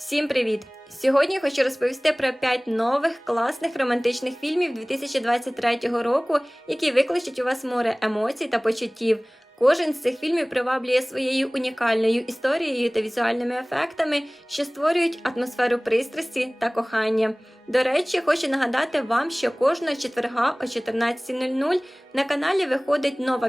Всім привіт! Сьогодні хочу розповісти про 5 нових класних романтичних фільмів 2023 року, які викличуть у вас море емоцій та почуттів. Кожен з цих фільмів приваблює своєю унікальною історією та візуальними ефектами, що створюють атмосферу пристрасті та кохання. До речі, хочу нагадати вам, що кожного четверга о 14.00 на каналі виходить нова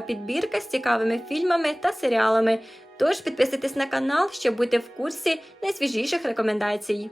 підбірка з цікавими фільмами та серіалами. Тож підписуйтесь на канал, щоб бути в курсі найсвіжіших рекомендацій.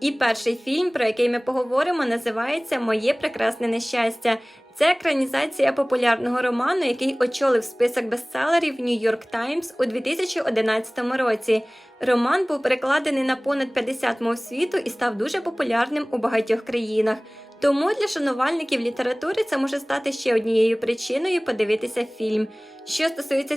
І перший фільм, про який ми поговоримо, називається Моє прекрасне нещастя. Це екранізація популярного роману, який очолив список бестселерів York Times у 2011 році. Роман був перекладений на понад 50 мов світу і став дуже популярним у багатьох країнах. Тому для шанувальників літератури це може стати ще однією причиною подивитися фільм. Що стосується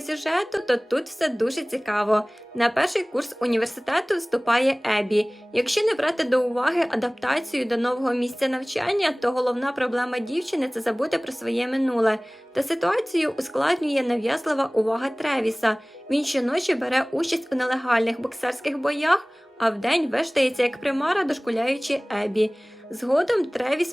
сюжету, то тут все дуже цікаво. На перший курс університету вступає Ебі. Якщо не брати до уваги адаптацію до нового місця навчання, то головна проблема дівчини це забути про своє минуле. Та ситуацію ускладнює нав'язлива увага Тревіса. Він щоночі бере участь у нелегальних боксерських боях, а вдень вештається як примара, дошкуляючи Ебі. Згодом Тревіс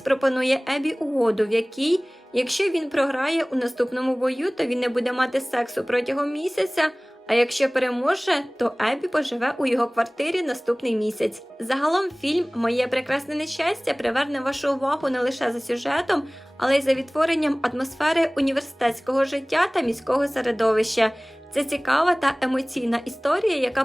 пропонує Ебі угоду, в якій, якщо він програє у наступному бою, то він не буде мати сексу протягом місяця. А якщо переможе, то Ебі поживе у його квартирі наступний місяць. Загалом фільм Моє прекрасне нещастя приверне вашу увагу не лише за сюжетом, але й за відтворенням атмосфери університетського життя та міського середовища. Це цікава та емоційна історія, яка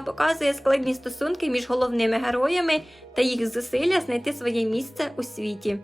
показує складні стосунки між головними героями та їх зусилля знайти своє місце у світі.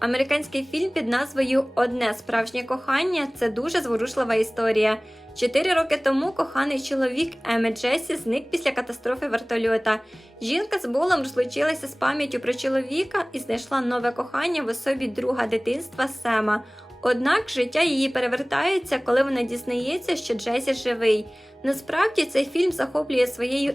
Американський фільм під назвою Одне справжнє кохання це дуже зворушлива історія. Чотири роки тому коханий чоловік Еми Джесі зник після катастрофи вертольота. Жінка з болем розлучилася з пам'яттю про чоловіка і знайшла нове кохання в особі друга дитинства Сема. Однак життя її перевертається, коли вона дізнається, що Джесі живий. Насправді цей фільм захоплює своєю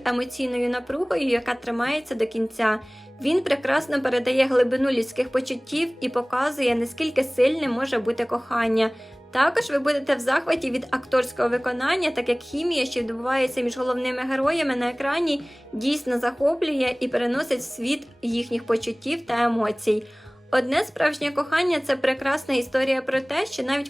емоційною напругою, яка тримається до кінця. Він прекрасно передає глибину людських почуттів і показує, наскільки сильним може бути кохання. Також ви будете в захваті від акторського виконання, так як хімія, що відбувається між головними героями на екрані, дійсно захоплює і переносить в світ їхніх почуттів та емоцій. Одне справжнє кохання це прекрасна історія про те, що навіть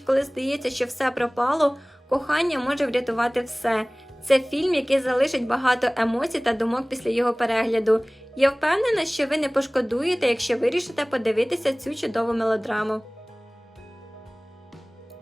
коли здається, що все пропало, кохання може врятувати все. Це фільм, який залишить багато емоцій та думок після його перегляду. Я впевнена, що ви не пошкодуєте, якщо вирішите подивитися цю чудову мелодраму.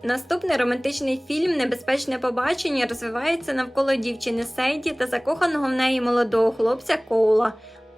Наступний романтичний фільм Небезпечне побачення розвивається навколо дівчини Сейді та закоханого в неї молодого хлопця Коула.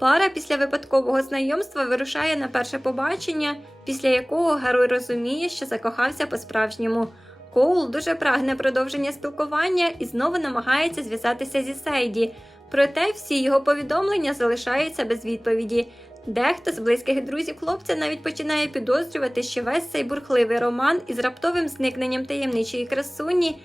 Пара після випадкового знайомства вирушає на перше побачення, після якого герой розуміє, що закохався по-справжньому. Коул дуже прагне продовження спілкування і знову намагається зв'язатися зі Сейді. Проте всі його повідомлення залишаються без відповіді. Дехто з близьких друзів хлопця навіть починає підозрювати, що весь цей бурхливий роман із раптовим зникненням таємничої красуні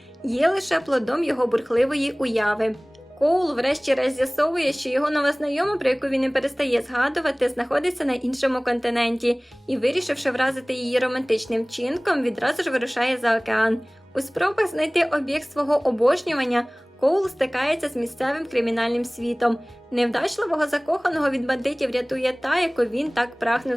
є лише плодом його бурхливої уяви. Коул врешті-решт з'ясовує, що його нова знайома, про яку він не перестає згадувати, знаходиться на іншому континенті і, вирішивши вразити її романтичним вчинком, відразу ж вирушає за океан. У спробах знайти об'єкт свого обожнювання Коул стикається з місцевим кримінальним світом. Невдачливого закоханого від бандитів рятує та, яку він так прагнув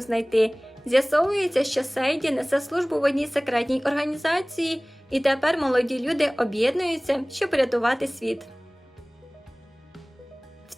знайти. З'ясовується, що Сейді несе службу в одній секретній організації, і тепер молоді люди об'єднуються, щоб рятувати світ.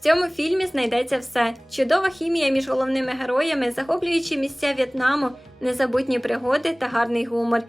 Цьому фільмі знайдеться все: чудова хімія між головними героями, захоплюючі місця В'єтнаму, незабутні пригоди та гарний гумор.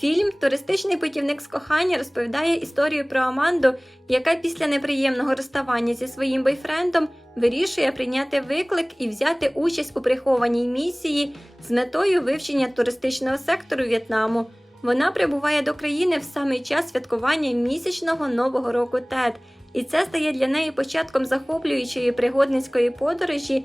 Фільм Туристичний путівник з кохання розповідає історію про Аманду, яка після неприємного розставання зі своїм бойфрендом вирішує прийняти виклик і взяти участь у прихованій місії з метою вивчення туристичного сектору В'єтнаму. Вона прибуває до країни в самий час святкування місячного нового року Тет, і це стає для неї початком захоплюючої пригодницької подорожі,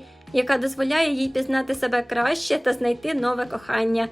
яка дозволяє їй пізнати себе краще та знайти нове кохання.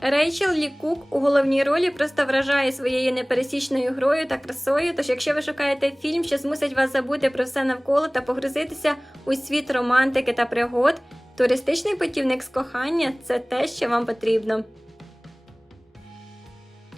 Рейчел Лі Кук у головній ролі просто вражає своєю непересічною грою та красою. Тож, якщо ви шукаєте фільм, що змусить вас забути про все навколо та погрузитися у світ романтики та пригод, туристичний путівник з кохання це те, що вам потрібно.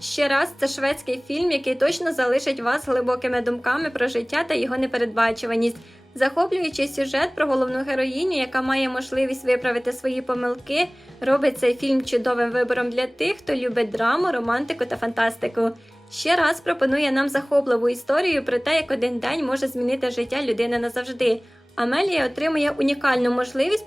Ще раз, це шведський фільм, який точно залишить вас глибокими думками про життя та його непередбачуваність. Захоплюючий сюжет про головну героїню, яка має можливість виправити свої помилки, робить цей фільм чудовим вибором для тих, хто любить драму, романтику та фантастику. Ще раз пропонує нам захопливу історію про те, як один день може змінити життя людини назавжди. Амелія отримує унікальну можливість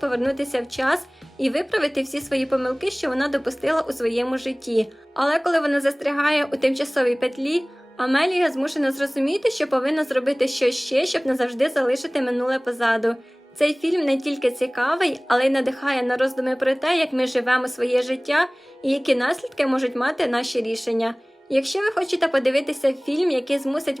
повернутися в час і виправити всі свої помилки, що вона допустила у своєму житті. Але коли вона застрягає у тимчасовій петлі, Амелія змушена зрозуміти, що повинна зробити щось ще, щоб назавжди залишити минуле позаду. Цей фільм не тільки цікавий, але й надихає на роздуми про те, як ми живемо своє життя і які наслідки можуть мати наші рішення. Якщо ви хочете подивитися фільм, який змусить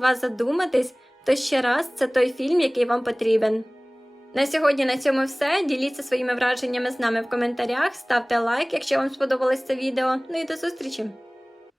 вас задуматись, то ще раз це той фільм, який вам потрібен. На сьогодні на цьому все. Діліться своїми враженнями з нами в коментарях, ставте лайк, якщо вам сподобалось це відео. Ну і до зустрічі!